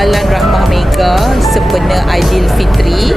jualan rahmah mega sempena Aidilfitri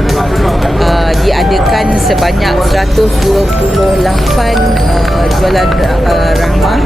uh, diadakan sebanyak 128 uh, jualan uh, rahmah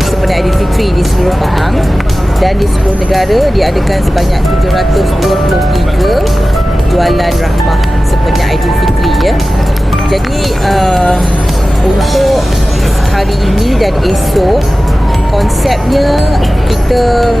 sempena Aidilfitri di seluruh Pahang dan di seluruh negara diadakan sebanyak 723 jualan rahmah sempena Aidilfitri ya. Jadi uh, untuk hari ini dan esok konsepnya kita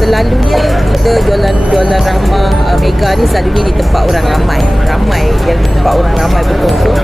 selalunya kita jualan jualan rahmah uh, mega ni selalunya di tempat orang ramai. Ramai yang di tempat orang ramai berkumpul.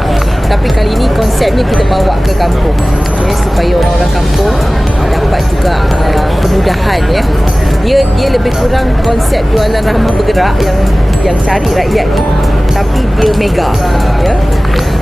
Tapi kali ini konsepnya kita bawa ke kampung okay, supaya orang-orang kampung dapat juga uh, kemudahan ya. Dia dia lebih kurang konsep jualan rahmah bergerak yang yang cari rakyat ni tapi dia mega ya.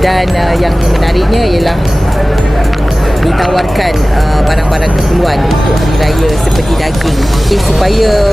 Dan uh, yang menariknya ialah ditawarkan uh, barang-barang keperluan untuk hari raya supaya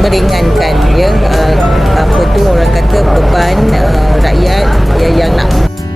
meringankan ya uh, apa tu orang kata beban uh, rakyat ya, yang nak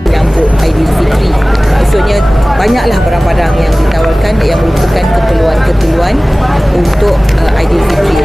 menyambut Aidilfitri maksudnya banyaklah barang-barang yang ditawarkan yang merupakan keperluan-keperluan untuk uh, Aidilfitri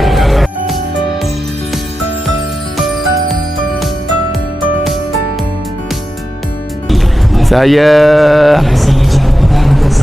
Saya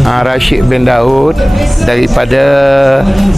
uh, Rashid bin Daud daripada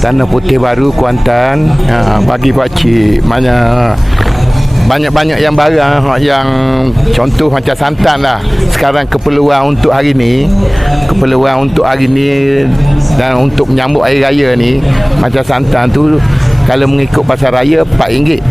Tanah Putih Baru Kuantan. Uh, bagi pakcik banyak banyak-banyak yang barang yang contoh macam santan lah. Sekarang keperluan untuk hari ni keperluan untuk hari ni dan untuk menyambut hari raya ni macam santan tu kalau mengikut pasar raya RM4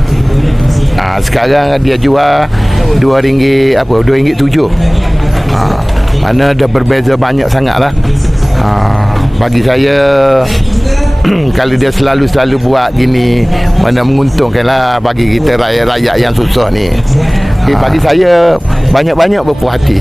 Ha, sekarang dia jual RM2 apa RM2.7 ha, mana dah berbeza banyak sangat lah ha, bagi saya kalau dia selalu-selalu buat gini mana menguntungkan lah bagi kita rakyat-rakyat yang susah ni. Okay, bagi saya banyak-banyak berpuas hati.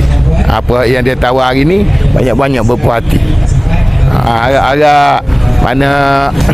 Apa yang dia tahu hari ni banyak-banyak berpuas hati. Ha, agak-agak mana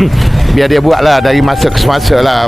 biar dia buat lah dari masa ke semasa lah